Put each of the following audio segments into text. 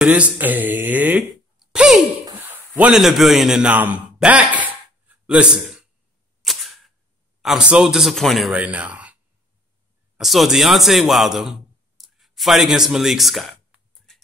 It is a P. One in a billion and I'm back. Listen, I'm so disappointed right now. I saw Deontay Wilder fight against Malik Scott.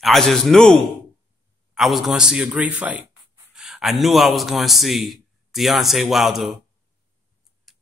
I just knew I was going to see a great fight. I knew I was going to see Deontay Wilder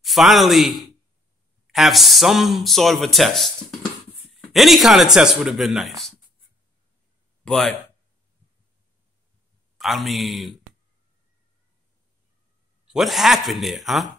finally have some sort of a test. Any kind of test would have been nice. But, I mean, what happened there, huh?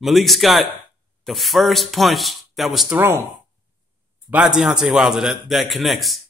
Malik Scott, the first punch that was thrown by Deontay Wilder that, that connects.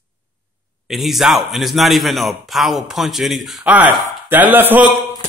And he's out. And it's not even a power punch or anything. All right, that left hook.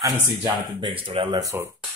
I didn't see Jonathan Banks throw that left hook.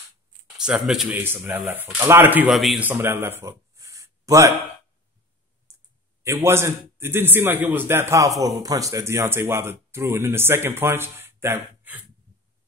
Seth Mitchell ate some of that left hook. A lot of people have eaten some of that left hook. But it wasn't, it didn't seem like it was that powerful of a punch that Deontay Wilder threw. And then the second punch, that,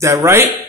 that right,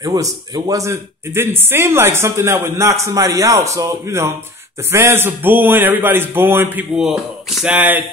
it was, it wasn't, it didn't seem like something that would knock somebody out. So, you know, the fans are booing, everybody's booing, people were sad,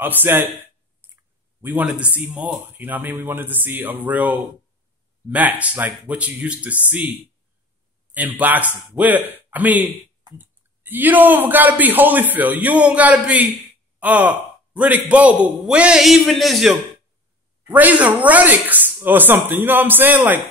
upset. We wanted to see more. You know what I mean? We wanted to see a real match, like what you used to see in boxing. Where, I mean, you don't gotta be Holyfield. You don't gotta be uh Riddick Bowe, but where even is your Razor Ruddocks or something? You know what I'm saying? Like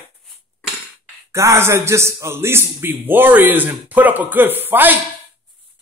guys that just at least be warriors and put up a good fight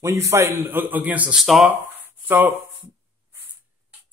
when you're fighting against a star. So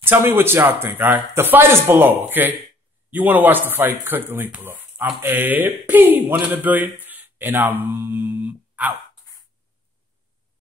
tell me what y'all think, all right? The fight is below, okay? You want to watch the fight, click the link below. I'm AP, one in a billion, and I'm out.